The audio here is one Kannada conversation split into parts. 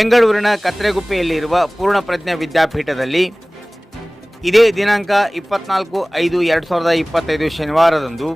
ಬೆಂಗಳೂರಿನ ಕತ್ರೆಗುಪ್ಪೆಯಲ್ಲಿರುವ ಪೂರ್ಣಪ್ರಜ್ಞ ವಿದ್ಯಾಪೀಠದಲ್ಲಿ ಇದೇ ದಿನಾಂಕ ಇಪ್ಪತ್ನಾಲ್ಕು ಐದು ಎರಡು ಸಾವಿರದ ಇಪ್ಪತ್ತೈದು ಶನಿವಾರದಂದು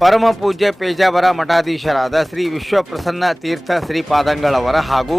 ಪರಮ ಪೂಜ್ಯ ಪೇಜಾವರ ಮಠಾಧೀಶರಾದ ಶ್ರೀ ವಿಶ್ವಪ್ರಸನ್ನ ತೀರ್ಥ ಶ್ರೀಪಾದಂಗಳವರ ಹಾಗೂ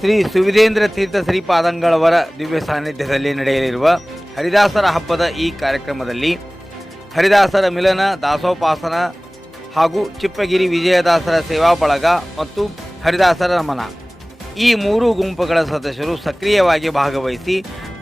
ಶ್ರೀ ಸುವಿಧೇಂದ್ರ ತೀರ್ಥ ಶ್ರೀಪಾದಂಗಳವರ ದಿವ್ಯ ಸಾನ್ನಿಧ್ಯದಲ್ಲಿ ನಡೆಯಲಿರುವ ಹರಿದಾಸರ ಹಬ್ಬದ ಈ ಕಾರ್ಯಕ್ರಮದಲ್ಲಿ ಹರಿದಾಸರ ಮಿಲನ, ದಾಸೋಪಾಸನ ಹಾಗೂ ಚಿಪ್ಪಗಿರಿ ವಿಜಯದಾಸರ ಸೇವಾ ಬಳಗ ಮತ್ತು ಹರಿದಾಸರ ನಮನ. ಈ ಮೂರು ಗುಂಪುಗಳ ಸದಸ್ಯರು ಸಕ್ರಿಯವಾಗಿ ಭಾಗವಹಿಸಿ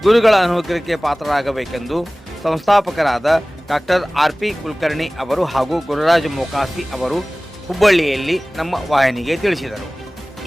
ಗುರುಗಳ ಅನುಗ್ರಹಕ್ಕೆ ಪಾತ್ರರಾಗಬೇಕೆಂದು ಸಂಸ್ಥಾಪಕರಾದ ಡಾಕ್ಟರ್ ಆರ್ ಪಿ ಕುಲಕರ್ಣಿ ಅವರು ಹಾಗೂ ಗುರುರಾಜ್ ಮೊಕಾಸಿ ಅವರು ಹುಬ್ಬಳ್ಳಿಯಲ್ಲಿ ನಮ್ಮ ವಾಹಿನಿಗೆ ತಿಳಿಸಿದರು.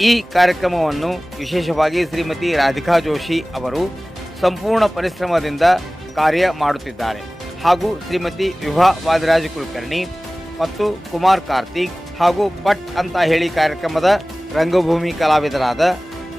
ಈ ಕಾರ್ಯಕ್ರಮವನ್ನು ವಿಶೇಷವಾಗಿ ಶ್ರೀಮತಿ ರಾಧಿಕಾ ಜೋಶಿ ಅವರು ಸಂಪೂರ್ಣ ಪರಿಶ್ರಮದಿಂದ ಕಾರ್ಯ ಮಾಡುತ್ತಿದ್ದಾರೆ ಹಾಗೂ ಶ್ರೀಮತಿ ವಿಭಾ ವಾದಿರಾಜ್ ಕುಲಕರ್ಣಿ ಮತ್ತು ಕುಮಾರ್ ಕಾರ್ತಿಕ್ ಹಾಗೂ ಭಟ್ ಅಂತ ಹೇಳಿ ಕಾರ್ಯಕ್ರಮದ ರಂಗಭೂಮಿ ಕಲಾವಿದರಾದ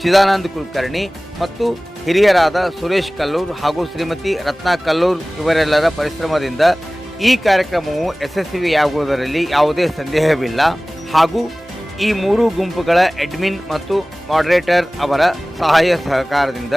ಚಿದಾನಂದ್ ಕುಲಕರ್ಣಿ ಮತ್ತು ಹಿರಿಯರಾದ ಸುರೇಶ್ ಕಲ್ಲೂರ್ ಹಾಗೂ ಶ್ರೀಮತಿ ರತ್ನಾ ಕಲ್ಲೂರ್ ಇವರೆಲ್ಲರ ಪರಿಶ್ರಮದಿಂದ ಈ ಕಾರ್ಯಕ್ರಮವು ಯಶಸ್ವಿಯಾಗುವುದರಲ್ಲಿ ಯಾವುದೇ ಸಂದೇಹವಿಲ್ಲ. ಹಾಗೂ ಈ ಮೂರು ಗುಂಪುಗಳ ಅಡ್ಮಿನ್ ಮತ್ತು ಮಾಡರೇಟರ್ ಅವರ ಸಹಾಯ ಸಹಕಾರದಿಂದ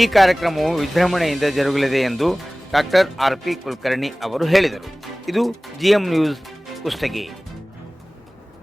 ಈ ಕಾರ್ಯಕ್ರಮವು ವಿಜೃಂಭಣೆಯಿಂದ ಜರುಗಲಿದೆ ಎಂದು ಡಾಕ್ಟರ್ ಆರ್ ಪಿ ಕುಲಕರ್ಣಿ ಅವರು ಹೇಳಿದರು. ಇದು ಜಿಎಂ ನ್ಯೂಸ್ ಕುಷ್ಟಗಿ.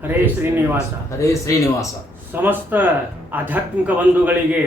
ಹರೇ ಶ್ರೀನಿವಾಸ. ಹರೇ ಶ್ರೀನಿವಾಸ. ಸಮಸ್ತ ಆಧ್ಯಾತ್ಮಿಕ ಬಂಧುಗಳಿಗೆ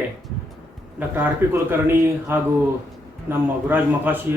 ಡಾಕ್ಟರ್ ಆರ್ ಪಿ ಕುಲಕರ್ಣಿ ಹಾಗೂ ನಮ್ಮ ಗುರಾಜ್ ಮಕಾಶಿ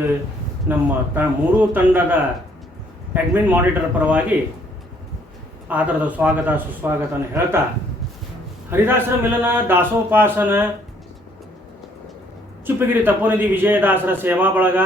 ನಮ್ಮ ತ ಮೂರೂ ತಂಡದ ಅಡ್ಮಿನ್ ಮಾನಿಟರ್ ಪರವಾಗಿ ಆದರದ ಸ್ವಾಗತ ಸುಸ್ವಾಗತನ ಹೇಳ್ತಾ ಹರಿದಾಸರ ಮಿಲನ ದಾಸೋಪಾಸನ ಚಿಪ್ಪಗಿರಿ ತಪೋನಿಧಿ ವಿಜಯದಾಸರ ಸೇವಾ ಬಳಗ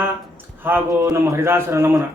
ಹಾಗೂ ನಮ್ಮ ಹರಿದಾಸರ ನಮನ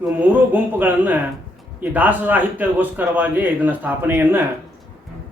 ಇವು ಮೂರೂ ಗುಂಪುಗಳನ್ನು ಈ ದಾಸ ಸಾಹಿತ್ಯಗೋಸ್ಕರವಾಗಿ ಇದನ್ನು ಸ್ಥಾಪನೆಯನ್ನು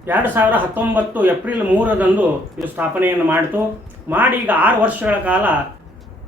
ಎರಡು ಸಾವಿರ ಹತ್ತೊಂಬತ್ತು ಏಪ್ರಿಲ್ ಮೂರರಂದು ಇದು ಸ್ಥಾಪನೆಯನ್ನು ಮಾಡಿತು. ಮಾಡಿ ಈಗ ಆರು ವರ್ಷಗಳ ಕಾಲ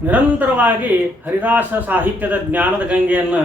ನಿರಂತರವಾಗಿ ಹರಿದಾಸ ಸಾಹಿತ್ಯದ ಜ್ಞಾನದ ಗಂಗೆಯನ್ನು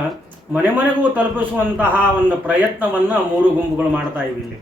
ಮನೆ ಮನೆಗೂ ತಲುಪಿಸುವಂತಹ ಒಂದು ಪ್ರಯತ್ನವನ್ನು ಮೂರು ಗುಂಪುಗಳು ಮಾಡ್ತಾ ಇವೆ ಇಲ್ಲಿ.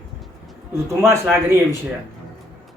ಇದು ತುಂಬ ಶ್ಲಾಘನೀಯ ವಿಷಯ.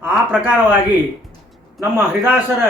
ಆ ಪ್ರಕಾರವಾಗಿ ನಮ್ಮ ಹರಿದಾಸರ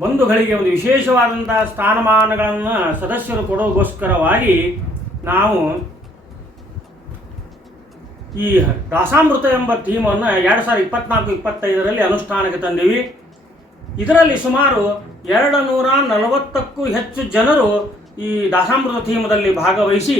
ಬಂಧುಗಳಿಗೆ ಒಂದು ವಿಶೇಷವಾದಂತಹ ಸ್ಥಾನಮಾನಗಳನ್ನು ಸದಸ್ಯರು ಕೊಡೋಗೋಸ್ಕರವಾಗಿ ನಾವು ಈ ದಾಸಾಮೃತ ಎಂಬ ಥೀಮನ್ನು ಎರಡು ಸಾವಿರದ ಇಪ್ಪತ್ನಾಲ್ಕು, ಇಪ್ಪತ್ತೈದರಲ್ಲಿ ಅನುಷ್ಠಾನಕ್ಕೆ ತಂದೀವಿ. ಇದರಲ್ಲಿ ಸುಮಾರು ಎರಡು ನೂರ ನಲವತ್ತಕ್ಕೂ ಹೆಚ್ಚು ಜನರು ಈ ದಾಸಾಮೃತ ಥೀಮದಲ್ಲಿ ಭಾಗವಹಿಸಿ,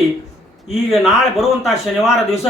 ಈಗ ನಾಳೆ ಬರುವಂತಹ ಶನಿವಾರ ದಿವಸ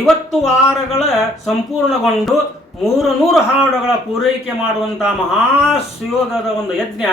ಐವತ್ತು ವಾರಗಳ ಸಂಪೂರ್ಣಗೊಂಡು ಮೂರು ನೂರು ಹಾಡುಗಳ ಪೂರೈಕೆ ಮಾಡುವಂತಹ ಮಹಾಸುಯೋಗದ ಒಂದು ಯಜ್ಞ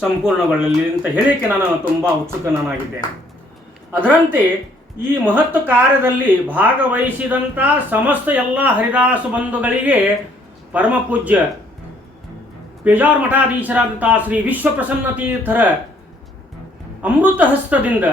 ಸಂಪೂರ್ಣಗೊಳ್ಳಲಿ ಅಂತ ಹೇಳಿಕೆ ನಾನು ತುಂಬ ಉತ್ಸುಕನಾಗಿದ್ದೇನೆ. ಅದರಂತೆ ಈ ಮಹತ್ವ ಕಾರ್ಯದಲ್ಲಿ ಭಾಗವಹಿಸಿದಂಥ ಸಮಸ್ತ ಎಲ್ಲ ಹರಿದಾಸ ಬಂಧುಗಳಿಗೆ ಪರಮ ಪೂಜ್ಯ ಪೇಜಾರ್ ಮಠಾಧೀಶರಾದಂಥ ಶ್ರೀ ವಿಶ್ವಪ್ರಸನ್ನ ತೀರ್ಥರ ಅಮೃತ ಹಸ್ತದಿಂದ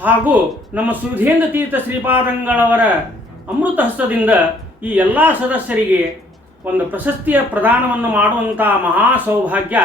ಹಾಗೂ ನಮ್ಮ ಸುಧೇಂದ್ರ ತೀರ್ಥ ಶ್ರೀಪಾದಂಗಳವರ ಅಮೃತ ಹಸ್ತದಿಂದ ಈ ಎಲ್ಲ ಸದಸ್ಯರಿಗೆ ಒಂದು ಪ್ರಶಸ್ತಿಯ ಪ್ರದಾನವನ್ನು ಮಾಡುವಂಥ ಮಹಾ ಸೌಭಾಗ್ಯ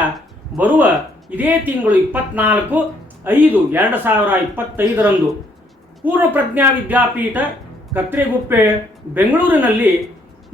ಬರುವ ಇದೇ ತಿಂಗಳು ಇಪ್ಪತ್ನಾಲ್ಕು ಐದು, ಎರಡು ಸಾವಿರ ಇಪ್ಪತ್ತೈದರಂದು ಪೂರ್ವ ಪ್ರಜ್ಞಾ ವಿದ್ಯಾಪೀಠ ಕತ್ರೆಗುಪ್ಪೆ, ಬೆಂಗಳೂರಿನಲ್ಲಿ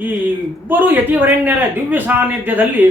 ಈ ಇಬ್ಬರು ಯತಿವರೆಣ್ಯರ ದಿವ್ಯ ಸಾನ್ನಿಧ್ಯದಲ್ಲಿ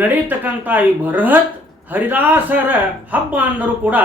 ನಡೆಯತಕ್ಕಂಥ ಈ ಬೃಹತ್ ಹರಿದಾಸರ ಹಬ್ಬ ಅಂದರೂ ಕೂಡ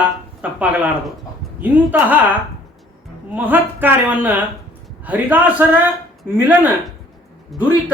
ತಪ್ಪಾಗಲಾರದು. ಇಂತಹ ಮಹತ್ ಕಾರ್ಯವನ್ನು ಹರಿದಾಸರ ಮಿಲನ, ದುರಿತ,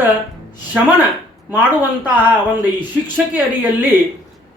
ಶಮನ ಮಾಡುವಂತಹ ಒಂದು ಈ ಶಿಕ್ಷಕಿ ಅಡಿಯಲ್ಲಿ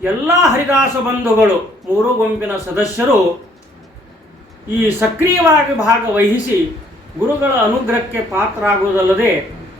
ಎಲ್ಲ ಹರಿದಾಸ ಬಂಧುಗಳು ಮೂರು ಗುಂಪಿನ ಸದಸ್ಯರು ಈ ಸಕ್ರಿಯವಾಗಿ ಭಾಗವಹಿಸಿ ಗುರುಗಳ ಅನುಗ್ರಹಕ್ಕೆ ಪಾತ್ರರಾಗುವುದಲ್ಲದೆ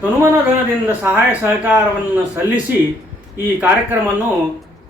ಹನುಮನಧನದಿಂದ ಸಹಾಯ ಸಹಕಾರವನ್ನು ಸಲ್ಲಿಸಿ ಈ ಕಾರ್ಯಕ್ರಮವನ್ನು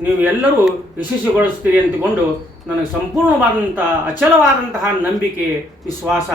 ನೀವು ಎಲ್ಲರೂ ಯಶಸ್ವಿಗೊಳಿಸ್ತೀರಿ ಅಂತಕೊಂಡು ನನಗೆ ಸಂಪೂರ್ಣವಾದಂಥ ಅಚಲವಾದಂತಹ ನಂಬಿಕೆ, ವಿಶ್ವಾಸ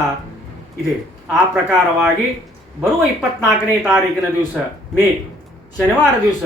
ಇದೆ. ಆ ಪ್ರಕಾರವಾಗಿ ಬರುವ ಇಪ್ಪತ್ನಾಲ್ಕನೇ ತಾರೀಕಿನ ದಿವಸ, ಮೇ, ಶನಿವಾರ ದಿವಸ,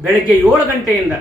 ಬೆಳಗ್ಗೆ ಏಳು ಗಂಟೆಯಿಂದ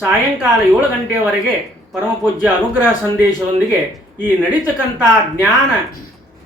ಸಾಯಂಕಾಲ ಏಳು ಗಂಟೆಯವರೆಗೆ ಪರಮಪೂಜ್ಯ ಅನುಗ್ರಹ ಸಂದೇಶದೊಂದಿಗೆ ಈ ನಡೀತಕ್ಕಂಥ ಜ್ಞಾನ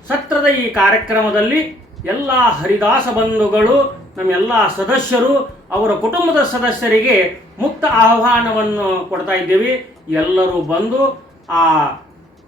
ಸತ್ರದ ಈ ಕಾರ್ಯಕ್ರಮದಲ್ಲಿ ಎಲ್ಲ ಹರಿದಾಸ ಬಂಧುಗಳು, ನಮ್ಮೆಲ್ಲ ಸದಸ್ಯರು, ಅವರ ಕುಟುಂಬದ ಸದಸ್ಯರಿಗೆ ಮುಕ್ತ ಆಹ್ವಾನವನ್ನು ಕೊಡ್ತಾ ಇದ್ದೇವೆ. ಎಲ್ಲರೂ ಬಂದು ಆ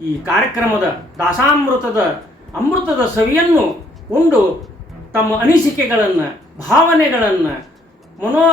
ಈ ಕಾರ್ಯಕ್ರಮದ ದಾಸಾಮೃತದ ಅಮೃತದ ಸವಿಯನ್ನು ಉಂಡು ತಮ್ಮ ಅನಿಸಿಕೆಗಳನ್ನು, ಭಾವನೆಗಳನ್ನು, ಮನೋ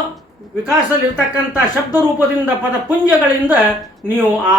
ವಿಕಾಸದಲ್ಲಿರ್ತಕ್ಕಂಥ ಶಬ್ದ ರೂಪದಿಂದ ಪದ ಪುಂಜಗಳಿಂದ ನೀವು ಆ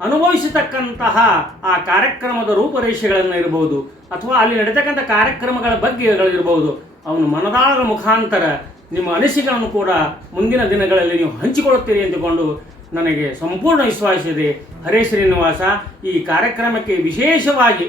ಅನುಭವಿಸತಕ್ಕಂತಹ ಆ ಕಾರ್ಯಕ್ರಮದ ರೂಪರೇಷೆಗಳನ್ನು ಇರಬಹುದು ಅಥವಾ ಅಲ್ಲಿ ನಡೀತಕ್ಕಂಥ ಕಾರ್ಯಕ್ರಮಗಳ ಬಗ್ಗೆಗಳಿರ್ಬೋದು ಅವನು ಮನದಾಳದ ಮುಖಾಂತರ ನಿಮ್ಮ ಅನಿಸಿಕೆಗಳನ್ನು ಕೂಡ ಮುಂದಿನ ದಿನಗಳಲ್ಲಿ ನೀವು ಹಂಚಿಕೊಳ್ಳುತ್ತೀರಿ ಎಂದುಕೊಂಡು ನನಗೆ ಸಂಪೂರ್ಣ ವಿಶ್ವಾಸ ಇದೆ. ಹರೇ ಶ್ರೀನಿವಾಸ, ಈ ಕಾರ್ಯಕ್ರಮಕ್ಕೆ ವಿಶೇಷವಾಗಿ,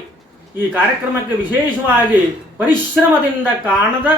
ಈ ಕಾರ್ಯಕ್ರಮಕ್ಕೆ ವಿಶೇಷವಾಗಿ ಪರಿಶ್ರಮದಿಂದ ಕಾಣದ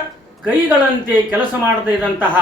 ಕೈಗಳಂತೆ ಕೆಲಸ ಮಾಡದೇ ಇದ್ದಂತಹ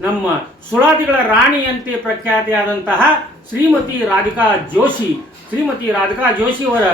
ನಮ್ಮ ಸುಳಾದಿಗಳ ರಾಣಿಯಂತೆ ಪ್ರಖ್ಯಾತಿಯಾದಂತಹ ಶ್ರೀಮತಿ ರಾಧಿಕಾ ಜೋಶಿ. ಶ್ರೀಮತಿ ರಾಧಿಕಾ ಜೋಶಿಯವರ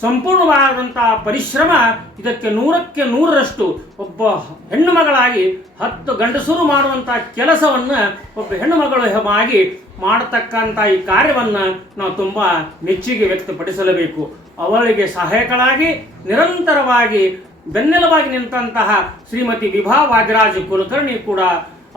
ಸಂಪೂರ್ಣವಾದಂತಹ ಪರಿಶ್ರಮ ಇದಕ್ಕೆ ನೂರಕ್ಕೆ ನೂರರಷ್ಟು ಒಬ್ಬ ಹೆಣ್ಣು ಮಗಳಾಗಿ ಹತ್ತು ಗಂಡಸರು ಮಾಡುವಂಥ ಕೆಲಸವನ್ನು ಒಬ್ಬ ಹೆಣ್ಣು ಮಗಳು ಆಗಿ ಮಾಡತಕ್ಕಂಥ ಈ ಕಾರ್ಯವನ್ನು ನಾವು ತುಂಬ ಮೆಚ್ಚುಗೆ ವ್ಯಕ್ತಪಡಿಸಲೇಬೇಕು. ಅವಳಿಗೆ ಸಹಾಯಕಳಾಗಿ, ನಿರಂತರವಾಗಿ ಬೆನ್ನೆಲುಬಾಗಿ ನಿಂತಹ ಶ್ರೀಮತಿ ವಿಭಾ ವಾಜರಾಜ್ ಕುಲಕರ್ಣಿ ಕೂಡ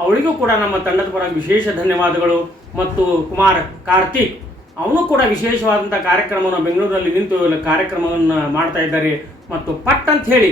ಅವಳಿಗೂ ಕೂಡ ನಮ್ಮ ತಂಡದ ಪರ ವಿಶೇಷ ಧನ್ಯವಾದಗಳು. ಮತ್ತು ಕುಮಾರ್ ಕಾರ್ತಿಕ್, ಅವನು ಕೂಡ ವಿಶೇಷವಾದಂಥ ಕಾರ್ಯಕ್ರಮವನ್ನು ಬೆಂಗಳೂರಲ್ಲಿ ನಿಂತು ಕಾರ್ಯಕ್ರಮವನ್ನು ಮಾಡ್ತಾ ಇದ್ದಾರೆ. ಮತ್ತು ಪಟ್ ಅಂತ ಹೇಳಿ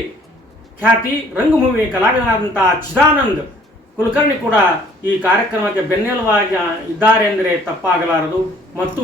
ಖ್ಯಾತಿ ರಂಗಭೂಮಿ ಕಲಾವಿದನಾದಂಥ ಚಿದಾನಂದ್ ಕುಲಕರ್ಣಿ ಕೂಡ ಈ ಕಾರ್ಯಕ್ರಮಕ್ಕೆ ಬೆನ್ನೆಲುವಾಗಿ ಇದ್ದಾರೆ ಅಂದರೆ ತಪ್ಪಾಗಲಾರದು. ಮತ್ತು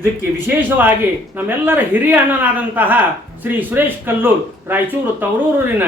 ಇದಕ್ಕೆ ವಿಶೇಷವಾಗಿ ನಮ್ಮೆಲ್ಲರ ಹಿರಿಯ ಅಣ್ಣನಾದಂತಹ ಶ್ರೀ ಸುರೇಶ್ ಕಲ್ಲೂರ್, ರಾಯಚೂರು, ತವರೂರಿನ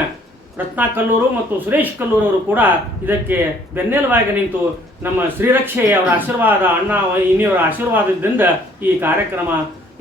ರತ್ನ ಕಲ್ಲೂರು ಮತ್ತು ಸುರೇಶ್ ಕಲ್ಲೂರು ಅವರು ಕೂಡ ಇದಕ್ಕೆ ಬೆನ್ನೆಲುವಾಗಿ ನಿಂತು ನಮ್ಮ ಶ್ರೀರಕ್ಷೆ ಅವರ ಆಶೀರ್ವಾದ, ಅಣ್ಣ ಇನ್ನಿಯವರ ಆಶೀರ್ವಾದದಿಂದ ಈ ಕಾರ್ಯಕ್ರಮ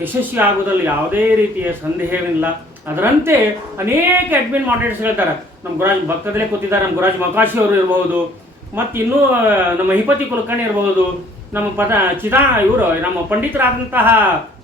ಯಶಸ್ವಿ ಆಗುವುದರಲ್ಲಿ ಯಾವುದೇ ರೀತಿಯ ಸಂದೇಹವಿಲ್ಲ. ಅದರಂತೆ ಅನೇಕ ಅಡ್ಮಿನ್ ಮಾಡೇಟರ್ಸ್ ಹೇಳ್ತಾರೆ, ನಮ್ಮ ಗುರಾಜ್ ಭಕ್ತದಲ್ಲೇ ಕೂತಿದ್ದಾರೆ, ನಮ್ಮ ಗುರಾಜ್ ಮಕಾಶಿ ಅವರು ಇರಬಹುದು ಮತ್ತು ಇನ್ನೂ ನಮ್ಮ ಹಿಪತಿ ಕುಲಕರ್ಣಿ ಇರಬಹುದು ನಮ್ಮ ಪದ ಚಿದಾ ಇವರು, ನಮ್ಮ ಪಂಡಿತರಾದಂತಹ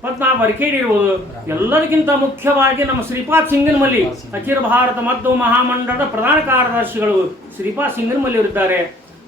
ಪದ್ಮಾ ಬರ್ಕೇಡಿ ಇರುವುದು ಎಲ್ಲರಿಗಿಂತ ಮುಖ್ಯವಾಗಿ ನಮ್ಮ ಶ್ರೀಪಾದ್ ಸಿಂಗನಮಲ್ಲಿ ಅಖಿಲ ಭಾರತ ಮದ್ದು ಮಹಾಮಂಡಲದ ಪ್ರಧಾನ ಕಾರ್ಯದರ್ಶಿಗಳು ಶ್ರೀಪಾದ್ ಸಿಂಗನಮಲ್ಲಿ ಅವರಿದ್ದಾರೆ.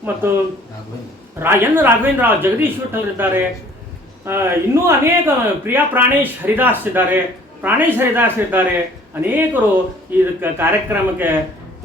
ಮತ್ತು ರಾ ಎನ್ ರಾಘವೇಂದ್ರ ಜಗದೀಶ್ ಇದ್ದಾರೆ ಇನ್ನೂ ಅನೇಕ ಪ್ರಿಯಾ ಪ್ರಾಣೇಶ್ ಹರಿದಾಸ್ ಇದ್ದಾರೆ. ಪ್ರಾಣೇಶ್ ಹರಿದಾಸ್ ಇದ್ದಾರೆ. ಅನೇಕರು ಇದಕ್ಕೆ ಕಾರ್ಯಕ್ರಮಕ್ಕೆ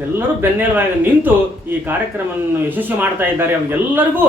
ಎಲ್ಲರೂ ಬೆನ್ನೆಲುಬಾಗಿ ನಿಂತು ಈ ಕಾರ್ಯಕ್ರಮವನ್ನು ಯಶಸ್ವಿ ಮಾಡ್ತಾ ಇದ್ದಾರೆ. ಅವರಿಗೆಲ್ಲರಿಗೂ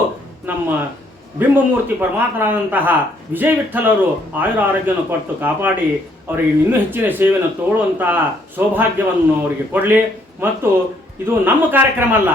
ನಮ್ಮ ಬಿಂಬಮೂರ್ತಿ ಪರಮಾತ್ಮನಾದಂತಹ ವಿಜಯ ವಿಠಲರು ಆಯುರ ಆರೋಗ್ಯವನ್ನು ಕೊಟ್ಟು ಕಾಪಾಡಿ, ಅವರಿಗೆ ಇನ್ನೂ ಹೆಚ್ಚಿನ ಸೇವೆಯನ್ನು ತೋಳುವಂತಹ ಸೌಭಾಗ್ಯವನ್ನು ಅವರಿಗೆ ಕೊಡಲಿ. ಮತ್ತು ಇದು ನಮ್ಮ ಕಾರ್ಯಕ್ರಮ ಅಲ್ಲ,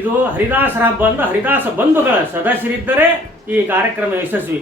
ಇದು ಹರಿದಾಸರ ಬಂದು, ಹರಿದಾಸ ಬಂಧುಗಳ ಸದಸ್ಯರಿದ್ದರೆ ಈ ಕಾರ್ಯಕ್ರಮ ಯಶಸ್ವಿ.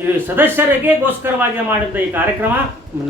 ಇದು ಸದಸ್ಯರಿಗೆಗೋಸ್ಕರವಾಗಿ ಮಾಡಿದ್ದ ಈ ಕಾರ್ಯಕ್ರಮ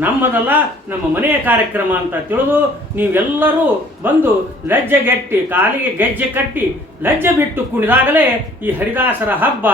ನಮ್ಮದಲ್ಲ, ನಮ್ಮ ಮನೆಯ ಕಾರ್ಯಕ್ರಮ ಅಂತ ತಿಳಿದು ನೀವೆಲ್ಲರೂ ಬಂದು ಲಜ್ಜೆಗೆಟ್ಟಿ ಕಾಲಿಗೆ ಗೆಜ್ಜೆ ಕಟ್ಟಿ, ಲಜ್ಜೆ ಬಿಟ್ಟು ಕುಣಿದಾಗಲೇ ಈ ಹರಿದಾಸರ ಹಬ್ಬ,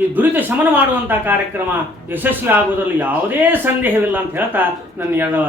ಈ ದುರಿತ ಶಮನ ಮಾಡುವಂಥ ಕಾರ್ಯಕ್ರಮ ಯಶಸ್ವಿ ಆಗುವುದರಲ್ಲಿ ಯಾವುದೇ ಸಂದೇಹವಿಲ್ಲ ಅಂತ ಹೇಳ್ತಾ ನನ್ನ ಎರಡು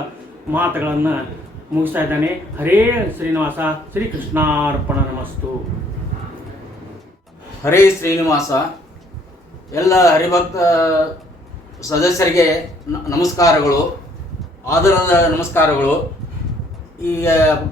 ಮಾತುಗಳನ್ನು ಮುಗಿಸ್ತಾ ಇದ್ದಾನೆ. ಹರೇ ಶ್ರೀನಿವಾಸ, ಶ್ರೀಕೃಷ್ಣಾರ್ಪಣ ನಮಸ್ತು. ಹರೇ ಶ್ರೀನಿವಾಸ. ಎಲ್ಲ ಹರಿಭಕ್ತ ಸದಸ್ಯರಿಗೆ ನಮಸ್ಕಾರಗಳು, ಆದರದ ನಮಸ್ಕಾರಗಳು.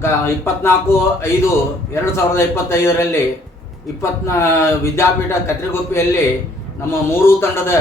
ಗ- ಇಪ್ಪತ್ನಾಲ್ಕು ಐದು ಎರಡು ಸಾವಿರದ ಇಪ್ಪತ್ತೈದರಲ್ಲಿ ಇಪ್ಪತ್ನಾ, ವಿದ್ಯಾಪೀಠ ಕತ್ರಿಗುಪ್ಪಿಯಲ್ಲಿ ನಮ್ಮ ಮೂರೂ ತಂಡದ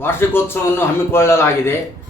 ವಾರ್ಷಿಕೋತ್ಸವವನ್ನು ಹಮ್ಮಿಕೊಳ್ಳಲಾಗಿದೆ.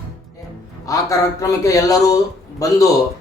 ಆ ಕಾರ್ಯಕ್ರಮಕ್ಕೆ ಎಲ್ಲರೂ ಬಂದು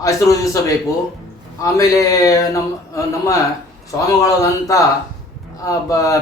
ಆಶೀರ್ವದಿಸಬೇಕು. ಆಮೇಲೆ ನಮ್ಮ ನಮ್ಮ ಸ್ವಾಮಿಗಳಾದಂಥ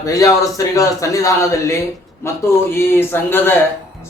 ಪೇಜಾವರ ಶ್ರೀಗಳ ಸನ್ನಿಧಾನದಲ್ಲಿ ಮತ್ತು ಈ ಸಂಘದ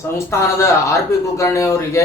ಸಂಸ್ಥಾನದ ಆರ್ ಪಿ ಕುಲಕರ್ಣಿಯವರಿಗೆ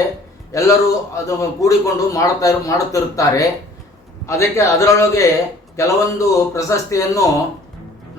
ಎಲ್ಲರೂ ಅದು ಕೂಡಿಕೊಂಡು ಮಾಡುತ್ತಾ ಮಾಡುತ್ತಿರುತ್ತಾರೆ. ಅದಕ್ಕೆ ಅದರೊಳಗೆ ಕೆಲವೊಂದು ಪ್ರಶಸ್ತಿಯನ್ನು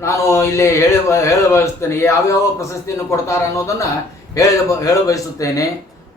ನಾನು ಇಲ್ಲಿ ಹೇಳಿ, ಹೇಳ ಬಯಸ್ತೇನೆ ಯಾವ್ಯಾವ ಪ್ರಶಸ್ತಿಯನ್ನು ಕೊಡ್ತಾರೆ ಅನ್ನೋದನ್ನು ಹೇಳ ಹೇಳ ಬಯಸುತ್ತೇನೆ.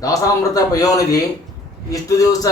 ದಾಸಾಮೃತ ಪಯೋನಿಧಿ ಇಷ್ಟು ದಿವಸ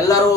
ಎಲ್ಲರೂ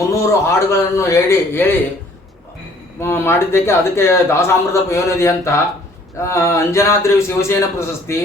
ಮುನ್ನೂರು ಹಾಡುಗಳನ್ನು ಹೇಳಿ ಹೇಳಿ ಮಾಡಿದ್ದಕ್ಕೆ ಅದಕ್ಕೆ ದಾಸಾಮೃತ ಪಯೋನಿಧಿ ಅಂತ ಅಂಜನಾದ್ರಿ ಶಿವಸೇನ ಪ್ರಶಸ್ತಿ,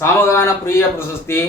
ಸಾಮಗಾನ ಪ್ರಿಯ ಪ್ರಶಸ್ತಿ,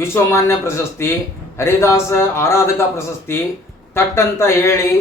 ವಿಶ್ವಮಾನ್ಯ ಪ್ರಶಸ್ತಿ, ಹರಿದಾಸ ಆರಾಧಕ ಪ್ರಶಸ್ತಿ, ತಟ್ಟಂತ ಹೇಳಿ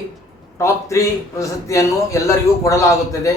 ಟಾಪ್ ತ್ರೀ ಪ್ರಶಸ್ತಿಯನ್ನು ಎಲ್ಲರಿಗೂ ಕೊಡಲಾಗುತ್ತದೆ.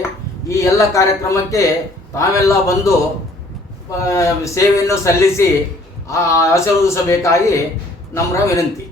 ಈ ಎಲ್ಲ ಕಾರ್ಯಕ್ರಮಕ್ಕೆ ತಾವೆಲ್ಲ ಬಂದು ಸೇವೆಯನ್ನು ಸಲ್ಲಿಸಿ ಆಶೀರ್ವದಿಸಬೇಕಾಗಿ ನಮ್ಮ ವಿನಂತಿ.